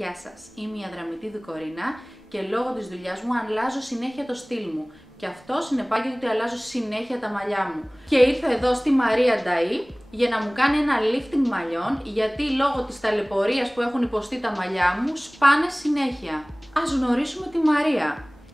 Γεια σας, είμαι η Αδραμητίδη Κορίνα και λόγω της δουλειάς μου αλλάζω συνέχεια το στυλ μου. Και αυτό συνεπάγεται ότι αλλάζω συνέχεια τα μαλλιά μου. Και ήρθα εδώ στη Μαρία Νταΐ για να μου κάνει ένα lifting μαλλιών, γιατί λόγω της ταλαιπωρίας που έχουν υποστεί τα μαλλιά μου σπάνε συνέχεια. Ας γνωρίσουμε τη Μαρία.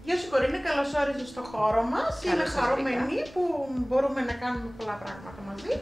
Γεια σου Κορίνα, καλώς όρισες στο χώρο μας. Είμαι σας χαρούμενη που μπορούμε να κάνουμε πολλά πράγματα μαζί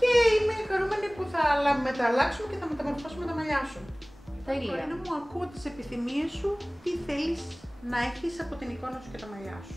και είμαι χαρούμενη που θα μεταλλάξουμε και θα μεταμορφώσουμε τα μαλλιά σου. Τέλεια. Κορίνα μου, ακούω τις επιθυμίες σου, τι θέλεις να έχεις από την εικόνα σου και τα μαλλιά σου;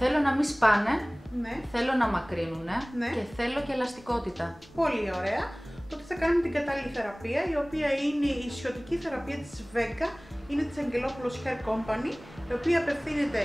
Θέλω να μην σπάνε, Ναι, θέλω να μακρύνουν Ναι. και θέλω και ελαστικότητα. πολύ ωραία. Τότε θα κάνουμε την κατάλληλη θεραπεία, η οποία είναι η ισιωτική θεραπεία της Vega, είναι της Αγγελόπουλος Hair Company, η οποία απευθύνεται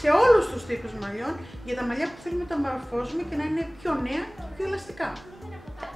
σε όλους τους τύπους μαλλιών για τα μαλλιά που θέλουμε να τα μορφώσουμε και να είναι πιο νέα και πιο ελαστικά.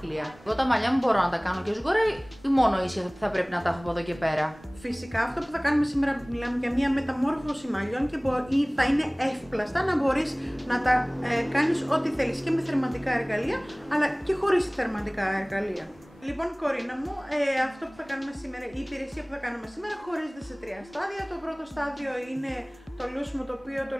Τέλεια. Εγώ τα μαλλιά μου μπορώ να τα κάνω και σγουρά ή μόνο ίσια θα πρέπει να τα έχω από εδώ και πέρα; Φυσικά αυτό που θα κάνουμε σήμερα μιλάμε για μια μεταμόρφωση μαλλιών και μπο- ή θα είναι εύπλαστα να μπορείς να τα ε, κάνεις ό,τι θέλεις και με θερματικά εργαλεία αλλά και χωρίς θερματικά εργαλεία. Λοιπόν, Κορίνα μου, ε, αυτό που θα κάνουμε σήμερα, η υπηρεσία που θα κάνουμε σήμερα χωρίζεται σε τρία στάδια. Το πρώτο στάδιο είναι το λούσιμο, το οποίο το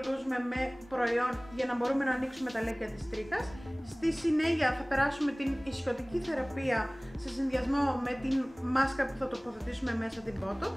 λούσουμε με προϊόν για να μπορούμε να ανοίξουμε τα λέπια της τρίχας. Στη συνέχεια θα περάσουμε την ισιωτική θεραπεία σε συνδυασμό με την μάσκα που θα τοποθετήσουμε μέσα την Botox.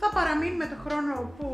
Θα παραμείνουμε το χρόνο που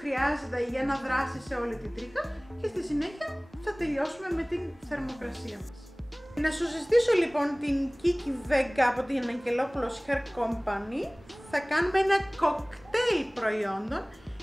χρειάζεται για να δράσει σε όλη την τρίχα και στη συνέχεια θα τελειώσουμε με την θερμοκρασία μας. Να σου συστήσω λοιπόν την Kiki Vega από την Αγγελόπουλος Hair Company. Θα κάνουμε ένα κοκτέιλ προϊόντων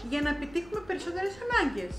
για να επιτύχουμε περισσότερες ανάγκες.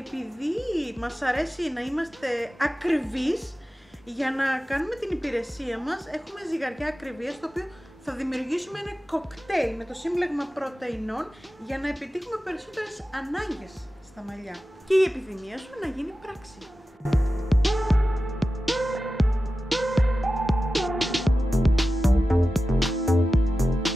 Επειδή μας αρέσει να είμαστε ακριβείς, για να κάνουμε την υπηρεσία μας έχουμε ζυγαριά ακριβίας το οποίο θα δημιουργήσουμε ένα κοκτέιλ με το σύμπλεγμα πρωτεϊνών για να επιτύχουμε περισσότερες ανάγκες στα μαλλιά. Και η επιθυμία σου να γίνει πράξη.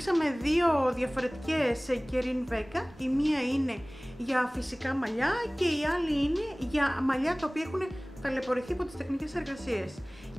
Αναμίξαμε δύο διαφορετικές ε, κερίν βέκα. Η μία είναι για φυσικά μαλλιά και η άλλη είναι για μαλλιά τα οποία έχουν ταλαιπωρηθεί από τις τεχνικές εργασίες.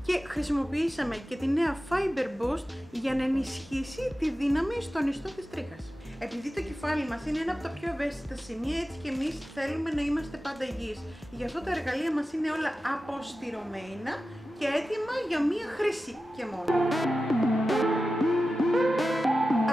Και χρησιμοποιήσαμε και τη νέα Fiber Boost για να ενισχύσει τη δύναμη στον ιστό της τρίχας. Επειδή το κεφάλι μας είναι ένα από τα πιο ευαίσθητα σημεία, έτσι και εμείς θέλουμε να είμαστε πάντα υγιείς. Γι' αυτό τα εργαλεία μας είναι όλα αποστηρωμένα και έτοιμα για μία χρήση και μόνο.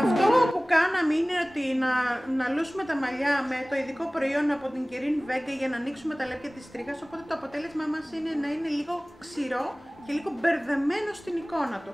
Αυτό που κάναμε είναι ότι να, να λούσουμε τα μαλλιά με το ειδικό προϊόν από την Kirin Vega για να ανοίξουμε τα λέπια της τρίχας, οπότε το αποτέλεσμα μας είναι να είναι λίγο ξηρό και λίγο μπερδεμένο στην εικόνα του.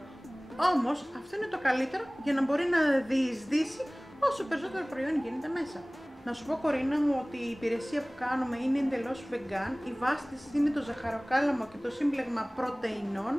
Όμως αυτό είναι το καλύτερο για να μπορεί να διεισδύσει όσο περισσότερο προϊόν γίνεται μέσα. Να σου πω Κορίνα μου ότι η υπηρεσία που κάνουμε είναι εντελώς vegan, η βάση της είναι το ζαχαροκάλαμο και το σύμπλεγμα πρωτεϊνών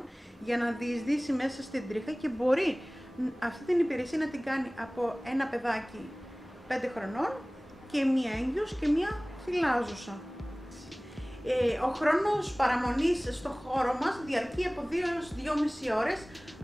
για να διεισδύσει μέσα στην τρίχα και μπορεί αυτή την υπηρεσία να την κάνει από ένα παιδάκι 5 χρονών και μία έγκυος και μία θυλάζουσα. Ε, ο χρόνος παραμονής στο χώρο μας διαρκεί από 2 έως 2,5 ώρες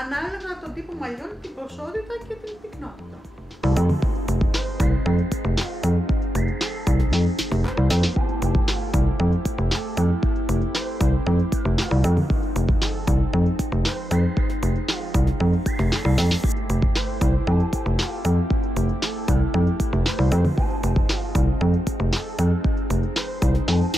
ανάλογα τον τύπο μαλλιών, την ποσότητα και την πυκνότητα.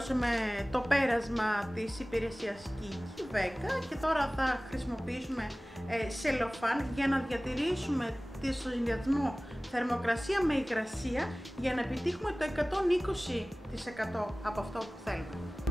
Μόλις τελειώσαμε το πέρασμα της υπηρεσίας Kiki Vega και τώρα θα χρησιμοποιήσουμε ε, σελοφάν για να διατηρήσουμε τη- στο συνδυασμό θερμοκρασία με υγρασία για να επιτύχουμε το 120% από αυτό που θέλουμε.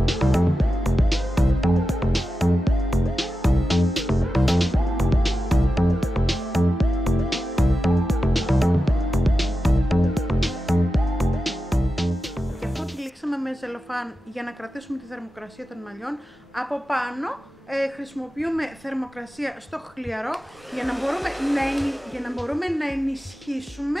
Τυλίξαμε με ζελοφάν για να κρατήσουμε τη θερμοκρασία των μαλλιών. Από πάνω ε, χρησιμοποιούμε θερμοκρασία στο χλιαρό για να, μπορούμε να, ενι- για να μπορούμε να ενισχύσουμε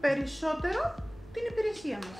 περισσότερο την υπηρεσία μας.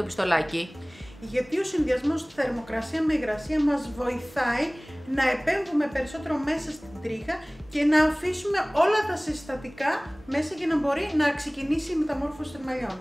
Το πιστολάκι. Γιατί ο συνδυασμός θερμοκρασία με υγρασία μας βοηθάει να επέμβουμε περισσότερο μέσα στην τρίχα και να αφήσουμε όλα τα συστατικά μέσα για να μπορεί να ξεκινήσει η μεταμόρφωση των μαλλιών.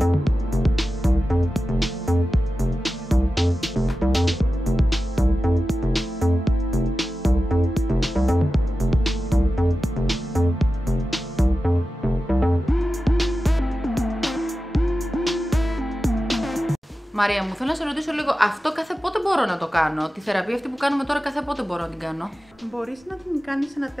Μαρία μου, θέλω να σε ρωτήσω λίγο, αυτό κάθε πότε μπορώ να το κάνω; Τη θεραπεία αυτή που κάνουμε τώρα, κάθε πότε μπορώ να την κάνω; Μπορείς να την κάνεις ένα 4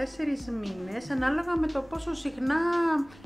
μήνες, ανάλογα με το πόσο συχνά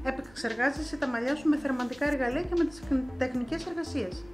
επεξεργάζεσαι τα μαλλιά σου με θερματικά εργαλεία και με τις τεχνικές εργασίες.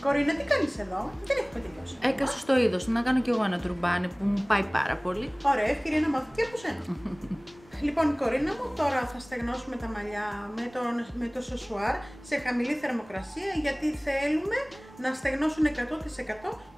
Κορίνα, τι κάνεις εδώ, δεν έχουμε τελειώσει. Έκασα στο είδος να κάνω κι εγώ ένα τουρμπάνι που μου πάει πάρα πολύ. Ωραία, ευκαιρία να μάθω και από σένα. Λοιπόν, Κορίνα μου, τώρα θα στεγνώσουμε τα μαλλιά με το, με το σοσουάρ σε χαμηλή θερμοκρασία γιατί θέλουμε να στεγνώσουν 100%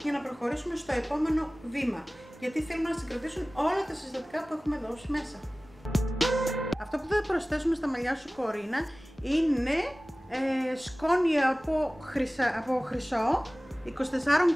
για να προχωρήσουμε στο επόμενο βήμα. Γιατί θέλουμε να συγκρατήσουν όλα τα συστατικά που έχουμε δώσει μέσα. Αυτό που θα προσθέσουμε στα μαλλιά σου, Κορίνα, είναι ε, σκόνη από, χρυσά, από χρυσό 24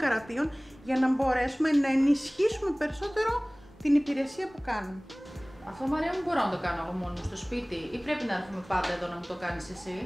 καρατίων για να μπορέσουμε να ενισχύσουμε περισσότερο την υπηρεσία που κάνουμε. Αυτό Μαρία μου μπορώ να το κάνω εγώ μόνος στο σπίτι ή πρέπει να έρθουμε πάντα εδώ να μου το κάνεις εσύ;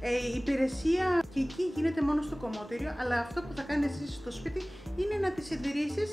Ε, η υπηρεσία και εκεί γίνεται μόνο στο κομμότηριο, αλλά αυτό που θα κάνεις εσύ στο σπίτι είναι να τη συντηρήσεις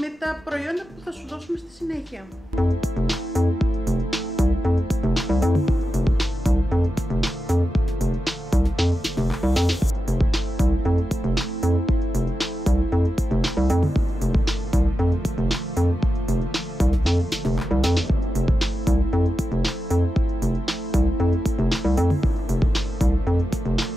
με τα προϊόντα που θα σου δώσουμε στη συνέχεια.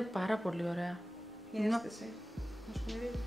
Είναι πάρα πολύ ωραία. Η αίσθηση. Να σου μυρίζει.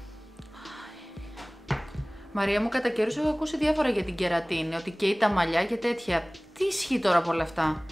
Μαρία μου, κατά καιρούς έχω ακούσει διάφορα για την κερατίνη, ότι καίει τα μαλλιά και τέτοια. Τι ισχύει τώρα από όλα αυτά;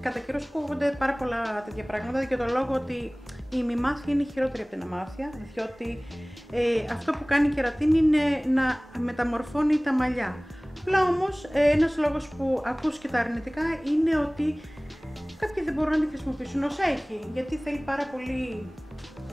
Κατά καιρό ακούγονται πάρα πολλά τέτοια πράγματα για το λόγο ότι η ημιμάθεια είναι χειρότερη από την αμάθεια, διότι ε, αυτό που κάνει η κερατίνη είναι να μεταμορφώνει τα μαλλιά. Απλά όμως, ε, ένας λόγος που ακούς και τα αρνητικά είναι ότι κάποιοι δεν μπορούν να τη χρησιμοποιήσουν ως έχει, γιατί θέλει πάρα πολύ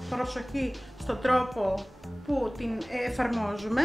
προσοχή στον τρόπο που την εφαρμόζουμε,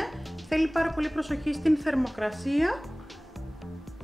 θέλει πάρα πολύ προσοχή στην θερμοκρασία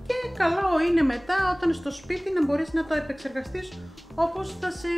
και καλό είναι μετά όταν στο σπίτι να μπορείς να το επεξεργαστείς όπως θα σε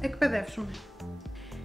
εκπαιδεύσουμε.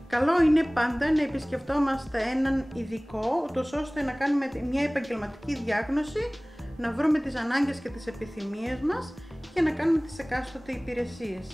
Καλό είναι πάντα να επισκεφτόμαστε έναν ειδικό, ούτως ώστε να κάνουμε μια επαγγελματική διάγνωση, να βρούμε τις ανάγκες και τις επιθυμίες μας και να κάνουμε τις εκάστοτε υπηρεσίες.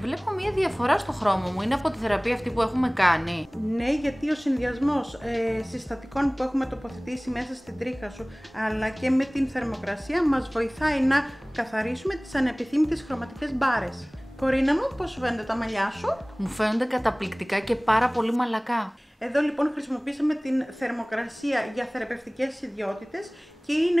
Βλέπω μία διαφορά στο χρώμο μου. Είναι από τη θεραπεία αυτή που έχουμε κάνει. Ναι, γιατί ο συνδυασμός ε, συστατικών που έχουμε τοποθετήσει μέσα στην τρίχα σου, αλλά και με την θερμοκρασία, μας βοηθάει να καθαρίσουμε τις ανεπιθύμητες χρωματικές μπάρες. Κορίνα μου, πώς σου φαίνονται τα μαλλιά σου; Μου φαίνονται καταπληκτικά και πάρα πολύ μαλακά. Εδώ λοιπόν χρησιμοποίησαμε την θερμοκρασία για θεραπευτικές ιδιότητες και είναι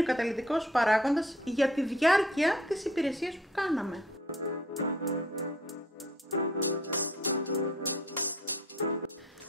ο καταλυτικός παράγοντας για τη διάρκεια της υπηρεσίας που κάναμε.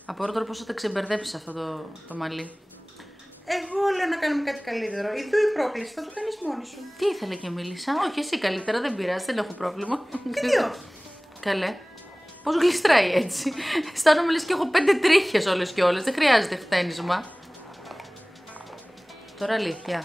Απορώ τώρα πώς θα τα ξεμπερδέψεις αυτό το, το μαλλί. Εγώ λέω να κάνουμε κάτι καλύτερο. Ιδού η πρόκληση, θα το κάνεις μόνη σου. Τι ήθελε και μίλησα. Όχι, εσύ καλύτερα, δεν πειράζει, δεν έχω πρόβλημα. Και δύο. Καλέ. Πώς γλιστράει έτσι. Αισθάνομαι λες και έχω πέντε τρίχες όλες και όλες. Δεν χρειάζεται χτένισμα. Τώρα αλήθεια.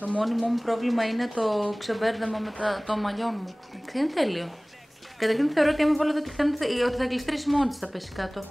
Το μόνιμο μου πρόβλημα είναι το ξεμπέρδεμα με τα, το μαλλιών μου. Εντάξει, είναι τέλειο. Καταρχήν θεωρώ ότι άμα βάλω το τυχτάνι ότι θα γλιστρήσει μόνη της θα πέσει κάτω.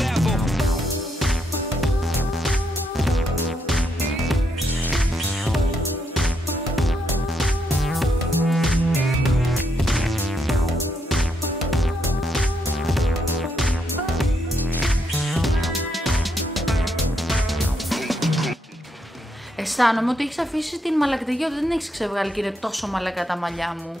Αισθάνομαι ότι έχεις αφήσει την μαλακτική ότι δεν έχεις ξεβγάλει και είναι τόσο μαλακά τα μαλλιά μου.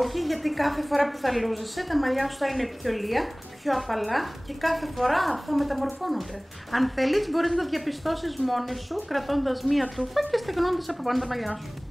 Όχι, γιατί κάθε φορά που θα λούζεσαι τα μαλλιά σου θα είναι πιο λία, πιο απαλά και κάθε φορά θα μεταμορφώνονται. Αν θέλεις μπορείς να το διαπιστώσεις μόνη σου κρατώντας μία τούφα και στεγνώντας από πάνω τα μαλλιά σου.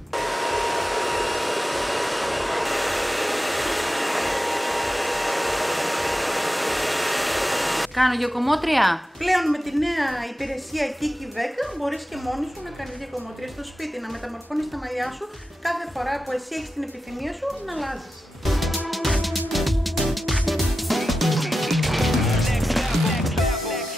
Κάνω γεωκομότρια. Πλέον με τη νέα υπηρεσία Kiki Vega μπορείς και μόνη σου να κάνεις γεωκομότρια στο σπίτι, να μεταμορφώνεις τα μαλλιά σου κάθε φορά που εσύ έχεις την επιθυμία σου να αλλάζεις.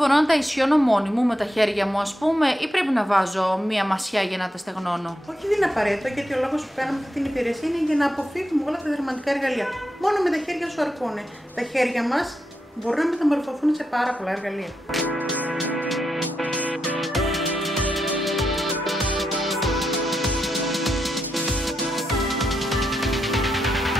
Μπορώ να τα ισιώνω μόνη μου με τα χέρια μου, ας πούμε, ή πρέπει να βάζω μία μασιά για να τα στεγνώνω; Όχι, δεν είναι απαραίτητο γιατί ο λόγος που κάναμε αυτή την υπηρεσία είναι για να αποφύγουμε όλα τα δερματικά εργαλεία. Μόνο με τα χέρια σου αρκούνε. Τα χέρια μας μπορούν να μεταμορφωθούν σε πάρα πολλά εργαλεία.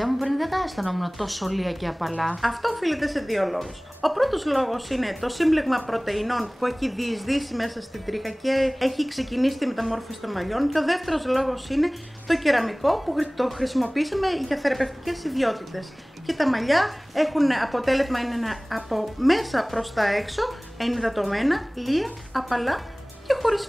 Μαλλιά μου πριν δεν τα αισθανόμουν τόσο λία και απαλά. Αυτό οφείλεται σε δύο λόγους. Ο πρώτος λόγος είναι το σύμπλεγμα πρωτεϊνών που έχει διεισδύσει μέσα στην τρίχα και έχει ξεκινήσει τη μεταμόρφωση των μαλλιών. Και ο δεύτερος λόγος είναι το κεραμικό που το χρησιμοποιήσαμε για θεραπευτικές ιδιότητες. Και τα μαλλιά έχουν αποτέλεσμα είναι από μέσα προς τα έξω, ενυδατωμένα, λία, απαλά και χωρίς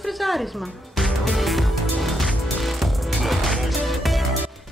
φριζάρισμα.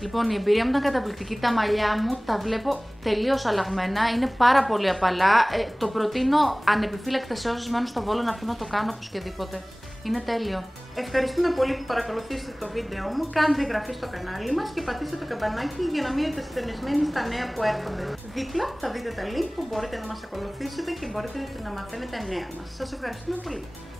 Λοιπόν, η εμπειρία μου ήταν καταπληκτική. Τα μαλλιά μου τα βλέπω τελείως αλλαγμένα. Είναι πάρα πολύ απαλά. Ε, το προτείνω ανεπιφύλακτα σε όσους μένουν στο βόλο να έρθουν να το κάνω οπωσδήποτε. Είναι τέλειο. Ευχαριστούμε πολύ που παρακολουθήσατε το βίντεο μου. Κάντε εγγραφή στο κανάλι μας και πατήστε το καμπανάκι για να μείνετε συντονισμένοι στα νέα που έρχονται. Δίπλα θα δείτε τα link που μπορείτε να μας ακολουθήσετε και μπορείτε να μαθαίνετε νέα μας. Σας ευχαριστούμε πολύ.